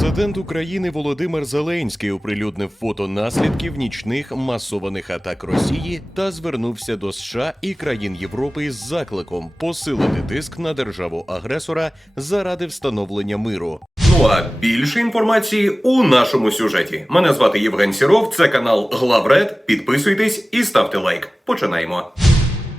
Президент України Володимир Зеленський оприлюднив фото наслідків нічних масованих атак Росії та звернувся до США і країн Європи з закликом посилити тиск на державу агресора заради встановлення миру. Ну а більше інформації у нашому сюжеті. Мене звати Євген Сіров, це канал Главред. Підписуйтесь і ставте лайк. Починаємо.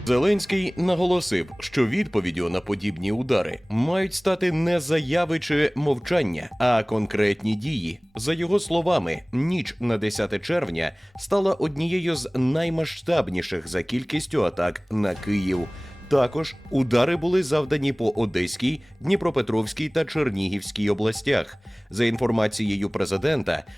Зеленський наголосив, що відповіддю на подібні удари мають стати не заяви чи мовчання, а конкретні дії. За його словами, ніч на 10 червня стала однією з наймасштабніших за кількістю атак на Київ. Також удари були завдані по Одеській, Дніпропетровській та Чернігівській областях. За інформацією президента,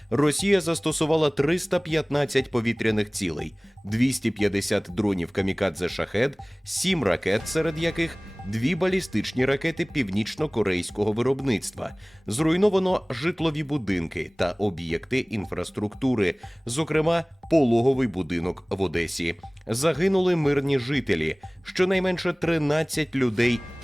Росія застосувала 315 повітряних цілей, 250 дронів камікадзе шахед, 7 ракет, серед яких дві балістичні ракети північно-корейського виробництва. Зруйновано житлові будинки та об'єкти інфраструктури, зокрема пологовий будинок в Одесі. Загинули мирні жителі. Щонайменше 13 людей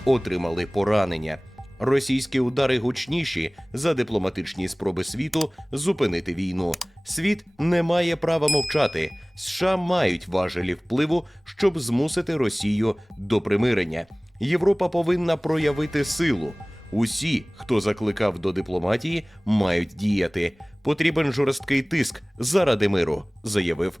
отримали поранення. Російські удари гучніші за дипломатичні спроби світу зупинити війну. Світ не має права мовчати. США мають важелі впливу, щоб змусити Росію до примирення. Європа повинна проявити силу. Усі, хто закликав до дипломатії, мають діяти. Потрібен жорсткий тиск заради миру, заявив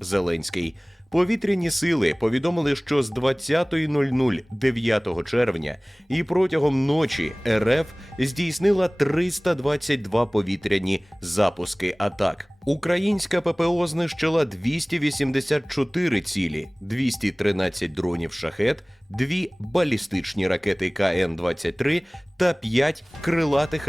Зеленський. Повітряні сили повідомили, що з 20.00 9 червня і протягом ночі РФ здійснила 322 повітряні запуски атак. Українська ППО знищила 284 цілі, 213 дронів шахет, дві балістичні ракети КН-23 та 5 крилатих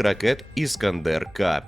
ракет Іскандер К.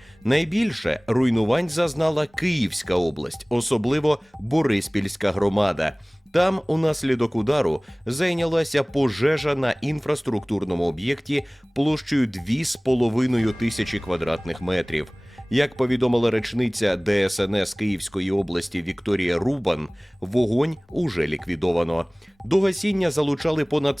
Найбільше руйнувань зазнала Київська область, особливо Бориспільська громада. Там унаслідок удару зайнялася пожежа на інфраструктурному об'єкті площею 2,5 тисячі квадратних метрів. Як повідомила речниця ДСНС Київської області Вікторія Рубан, вогонь уже ліквідовано. До гасіння залучали понад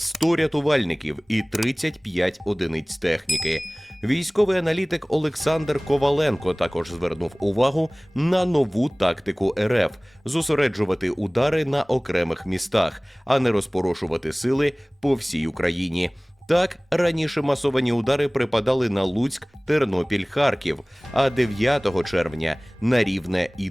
100 рятувальників і 35 одиниць техніки. Військовий аналітик Олександр Коваленко також звернув увагу на нову тактику РФ зосереджувати удари на окремих містах, а не розпорошувати сили по всій Україні. Так, раніше масовані удари припадали на Луцьк, Тернопіль, Харків, а 9 червня на Рівне і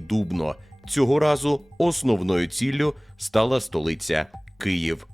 Дубно. Цього разу основною ціллю стала столиця Київ.